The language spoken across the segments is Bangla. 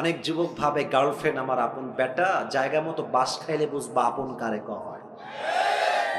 অনেক যুবক ভাবে গার্লফ্রেন্ড আমার আপন বেটা, জায়গা মতো বাস খাইলে বুঝবা আপন কারে ক হয়?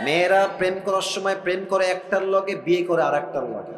মেয়েরা প্রেম করার সময় প্রেম করে একটার লগে, বিয়ে করে আর একটার লগে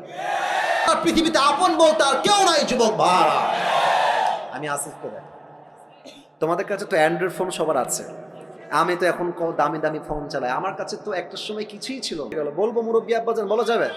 পৃথিবীতে আপন বলতে আর কেউ নাই, যুবক ভাড়া আমি আসিফকে দেখ তোমাদের কাছে তো অ্যান্ড্রয়েড ফোন সবার আছে। আমি তো এখন দামি দামি ফোন চালাই। আমার কাছে তো একটা সময় কিছুই ছিল বলব মুরব্বী আব্বাজান বলা যাবে?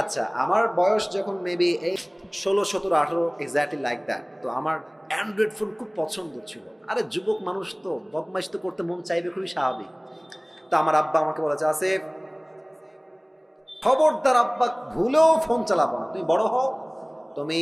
আচ্ছা আমার বয়স যখন মেবি এই ষোলো, সতেরো, আঠেরো এক্স্যাক্টলি লাইক দ্যাট তো আমার অ্যান্ড্রয়েড ফোন খুব পছন্দ ছিল। আরে যুবক মানুষ তো, বদমাইশ তো করতে মন চাইবে খুবই স্বাভাবিক। তো আমার আব্বা আমাকে বলেছে, আসিফ, খবরদার আব্বা, ভুলেও ফোন চালাবো না। তুমি বড় হও, তুমি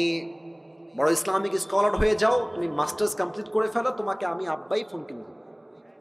বড় ইসলামিক স্কলার হয়ে যাও, তুমি মাস্টার্স কমপ্লিট করে ফেলো, তোমাকে আমি আব্বাই ফোন কিনে দেবো।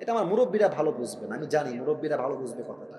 এটা আমার মুরব্বীরা ভালো বুঝবেন, আমি জানি মুরব্বীরা ভালো বুঝবে কথাটা।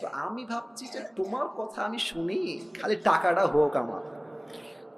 তো আমি ভাবছি যে তোমার কথা আমি শুনি, খালি টাকাটা হোক আমার।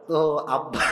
তো আব্বা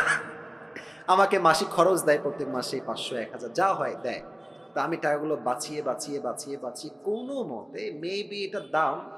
আমাকে মাসিক খরচ দেয় প্রত্যেক মাসে পাঁচশো এক হাজার যা হয় দেয়। তা আমি টাকাগুলো বাঁচিয়ে বাঁচিয়ে বাঁচিয়ে বাঁচিয়ে কোনো মতে মেবি এটার দাম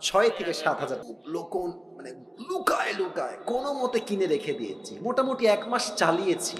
ছয় থেকে সাত হাজার। লোকন মানে লুকায় লুকায় কোনো মতে কিনে রেখে দিয়েছি। মোটামুটি এক মাস চালিয়েছি।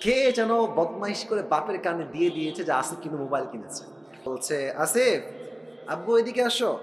কে যেন বদমাইশ করে বাপের কানে দিয়ে দিয়েছে যে আসিফ কিন্তু মোবাইল কিনেছে। বলছে আসিফ আব্বু এদিকে আসো।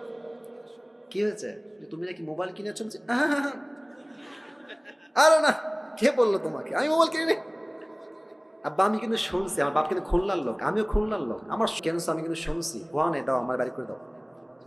কি হয়েছে? তুমি নাকি মোবাইল কিনেছো? বলছে, "আহা, আরে না কে বলল তোমাকে? আমি মোবাইল কিনে আব্বা, আমি কিন্তু শুনছি, আমার বাপ কিন্তু খুলনার লোক, আমিও খুলনার লোক। আমার কেন আমি কিন্তু শুনছি। কোয়ানে দাও, আমার বাড়ি করে দাও।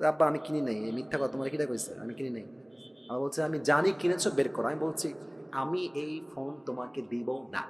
আব্বা, আমি কিনি নাই, এই মিথ্যা কথা তোমার কিটা কইছে? আমি কিনি নাই। আমার বলছে, আমি জানি কিনেছো, বের করো। আমি বলছি, আমি এই ফোন তোমাকে দিব না।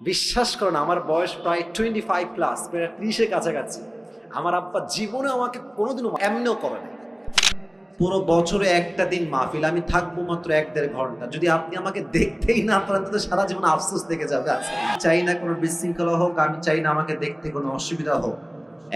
বিশ্বাস করো না, আমার বয়স প্রায় টোয়েন্টি ফাইভ প্লাস প্রায় ত্রিশের কাছাকাছি। আমার আব্বা জীবনে আমাকে কোনোদিনও এমনিও করে নাই। পুরো বছরে একটা দিন মাহফিল, আমি থাকব মাত্র এক দেড় ঘণ্টা। যদি আপনি আমাকে দেখতেই না পারেন, তাহলে সারা জীবন আফসোস থেকে যাবে চাই না কোনো বিশৃঙ্খলা হোক, আমি চাই না আমাকে দেখতে কোনো অসুবিধা হোক।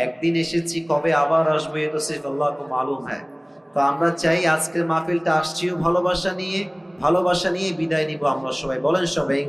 একদিন এসেছি, কবে আবার আসব, এ তো সির্ফ আল্লাহ মালুম হ্যাঁ তো আমরা চাই আজকের মাহফিলটা আসছিও ভালোবাসা নিয়ে ভালোবাসা নিয়ে বিদায় নিব আমরা সবাই। বলেন সবাই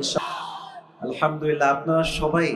আলহামদুলিল্লাহ, আপনারা সবাই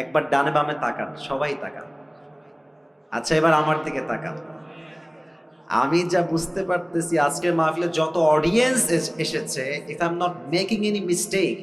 একবার ডানে বামে তাকান, সবাই তাকান। আচ্ছা এবার আমার দিকে তাকান। আমি যা বুঝতে পারতেছি, আজকের মাহফিলে যত অডিয়েন্স এসেছে if I am not making any mistake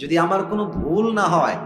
যদি আমার কোনো ভুল না হয়,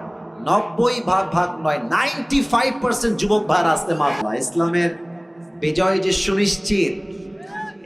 নব্বই ভাগ ভাগ নয় নাইনটি ফাইভ পার্সেন্ট যুবক ভাইয়ের আসতে মামলা ইসলামের বিজয় যে সুনিশ্চিত,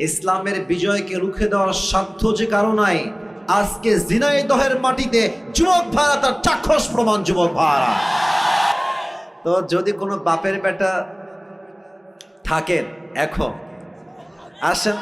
ইসলামের বিজয়কে রুখে দেওয়ার সাধ্য যে কারও নাই, আজকে জিনাইদহের মাটিতে যুবক ভাড়া তার চাক্ষুষ প্রমাণ, যুবক ভাড়া তো যদি কোনো বাপের বেটা থাকেন, এখন আসেন,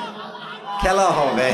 খেলা হবে।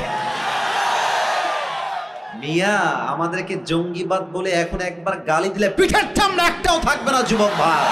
মিয়া, আমাদেরকে জঙ্গিবাদ বলে এখন একবার গালি দিলে পিঠের চামড়া একটাও থাকবে না, যুবক ভাই।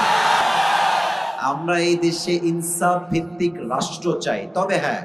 আমরা এই দেশে ইনসাফ ভিত্তিক রাষ্ট্র চাই। তবে হ্যাঁ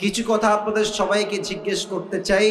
কিছু কথা আপনাদের সবাইকে জিজ্ঞেস করতে চাই।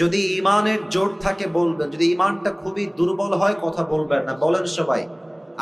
যদি ইমানের জোর থাকে বলবেন, যদি ইমানটা খুবই দুর্বল হয়, কথা বলবেন না। বলেন সবাই,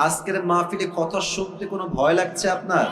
আজকের মাহফিলে কথা শুনতে কোনো ভয় লাগছে আপনার?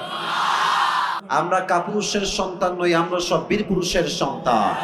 আমরা কাপুরুষের সন্তান নই, আমরা সব বীর পুরুষের সন্তান।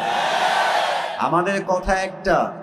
আমাদের কথা একটা।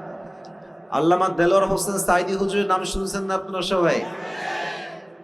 আল্লামা দেলোয়ার হোসেন সাইদি হুজুরের নাম শুনছেন না আপনারা সবাই?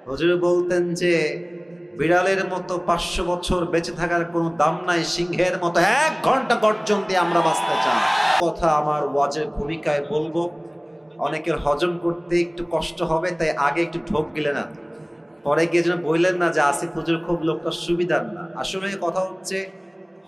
হুজুর বলতেন যে, বিড়ালের মতো পাঁচশো বছর বেঁচে থাকার কোনো দাম নাই, সিংহের মতো এক ঘণ্টা গর্জন দিয়ে আমরা বাঁচতে চাই। কথা আমার ওয়াজের ভূমিকায় বলব। অনেকের হজম করতে একটু কষ্ট হবে, তাই আগে একটু ঢোক গেলে না পরে গিয়ে যেন বললেন না যে আসিফ হুজুর খুব লোকটা সুবিধার না। আসলে কথা হচ্ছে,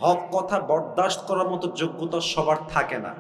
হক কথা বরদাস্ত করার মতো যোগ্যতা সবার থাকে না।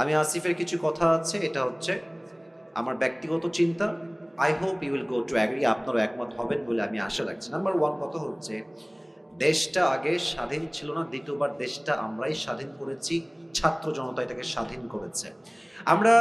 আমি আসিফের কিছু কথা আছে, এটা হচ্ছে আমার ব্যক্তিগত চিন্তা। I hope you will go to agree আপনারও একমত হবেন বলে আমি আশা রাখছি। নাম্বার ওয়ান কথা হচ্ছে, দেশটা আগে স্বাধীন ছিল না, দ্বিতীয়বার দেশটা আমরাই স্বাধীন করেছি, ছাত্র জনতা এটাকে স্বাধীন করেছে। আমরা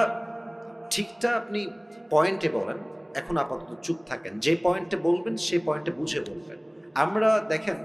ঠিকটা আপনি পয়েন্টে বলেন এখন আপাতত চুপ থাকেন। যে পয়েন্টে বলবেন সেই পয়েন্টে বুঝে বলবেন। আমরা দেখেন,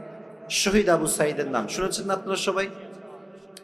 শহীদ আবু সাইদের নাম। শুনেছেন আপনারা সবাই?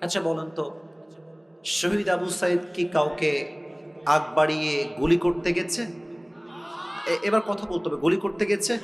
আচ্ছা বলেন তো, শহীদ আবু সাইদ কি কাউকে আগ বাড়িয়ে গুলি করতে গেছে? এবার কথা বলতে হবে, গুলি করতে গেছে?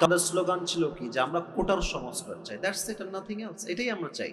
তাদের স্লোগান ছিল কি? যে আমরা কোটার সংস্কার চাই। দ্যাটস ইট আর নাথিং এলস এটাই আমরা চাই।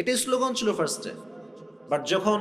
এটাই স্লোগান ছিল ফার্স্টে বাট যখন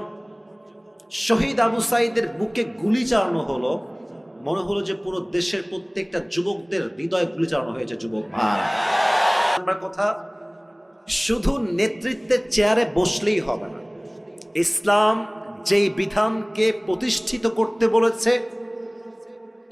শহীদ আবু সাইদের বুকে গুলি চালানো হলো মনে হলো যে পুরো দেশের প্রত্যেকটা যুবকদের হৃদয় গুলি চালানো হয়েছে, যুবক ভাই। কথা, শুধু নেতৃত্বের চেয়ারে বসলেই হবে না। ইসলাম যেই বিধানকে প্রতিষ্ঠিত করতে বলেছে,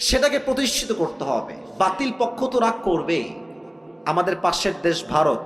সেটাকে প্রতিষ্ঠিত করতে হবে। বাতিল পক্ষ তো রাগ করবেই। আমাদের পাশের দেশ ভারত।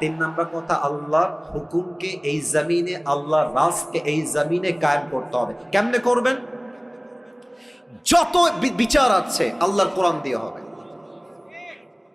তিন নাম্বার কথা, আল্লাহর হুকুমকে এই জমিনে, আল্লাহর রাজকে এই জমিনে কায়েম করতে হবে। কেমনে করবেন? যত বিচার আছে, আল্লাহর কোরআন দিয়ে হবে।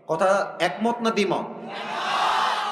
কথা একমত না দ্বিমত?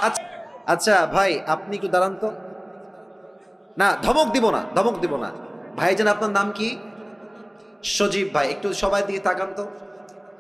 আচ্ছা আচ্ছা ভাই, আপনি একটু দাঁড়ান তো। না, ধমক দিব না, ধমক দিব না। ভাইজান, আপনার নাম কি? সজীব ভাই, একটু সবাই দিকে তাকান তো।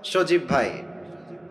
সজীব ভাই,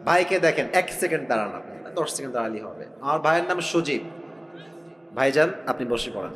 ভাইকে দেখেন, এক সেকেন্ড দাঁড়ান আপনি, দশ সেকেন্ড দাঁড়ালেই হবে। আমার ভাইয়ের নাম সজীব। ভাইজান, আপনি বসে পড়েন।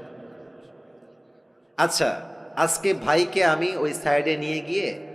আচ্ছা আজকে ভাইকে আমি ওই সাইডে নিয়ে গিয়ে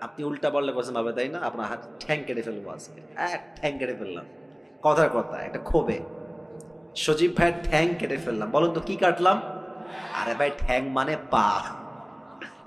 আপনি উল্টা বললে বলছেন ভাবে, তাই না? আপনার হাত ঠ্যাং কেটে ফেলব আজকে। এক ঠ্যাং কেটে ফেললাম। কথার কথা, একটা ক্ষোভে। সজীব ভাইয়ের ঠ্যাং কেটে ফেললাম। বলুন তো, কি কাটলাম? আরে ভাই, ঠ্যাং মানে পা।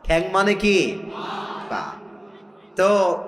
ঠ্যাং মানে কি? পা। তো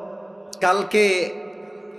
কালকে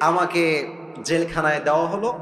আমাকে জেলখানায় দেওয়া হলো।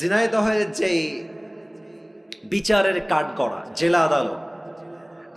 ঝিনাইদহের যেই বিচারের কাঠ করা জেলা আদালত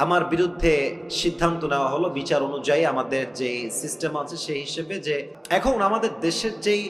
আমার বিরুদ্ধে সিদ্ধান্ত নেওয়া হলো, বিচার অনুযায়ী আমাদের যে সিস্টেম আছে সেই হিসেবে যে এখন আমাদের দেশের যেই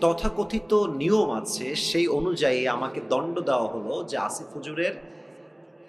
তথাকথিত নিয়ম আছে সেই অনুযায়ী আমাকে দণ্ড দেওয়া হলো যে আসিফ হুজুরের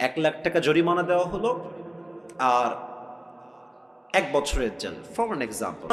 এক লাখ টাকা জরিমানা দেওয়া হলো আর এক বছরের জেল। ফর অ্যান এক্সাম্পল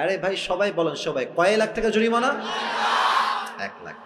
আরে ভাই, সবাই বলেন সবাই, কয় লাখ টাকা জরিমানা? এক লাখ।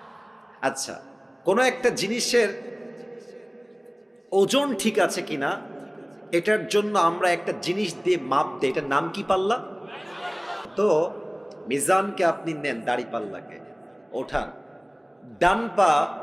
আচ্ছা কোনো একটা জিনিসের ওজন ঠিক আছে কিনা, এটার জন্য আমরা একটা জিনিস দিয়ে মাপ দিই। এটার নাম কি পাল্লা? তো মিজানকে আপনি নেন দাড়ি পাল্লাকে। ওঠান। ডান পা,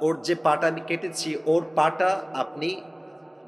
ওর যে পাটা আমি কেটেছি, ওর পাটা আপনি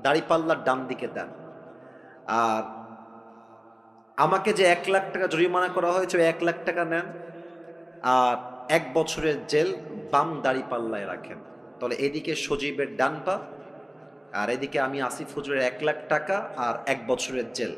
দাড়ি পাল্লার ডান দিকে দেন। আর আমাকে যে এক লাখ টাকা জরিমানা করা হয়েছে এক লাখ টাকা নেন। আর এক বছরের জেল বাম দাড়ি পাল্লায় রাখেন। তাহলে এদিকে সজীবের ডান পা আর এদিকে আমি আসিফ হুজুরের এক লাখ টাকা আর এক বছরের জেল।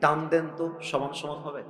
টান দেন তো, সমান সমান হবে?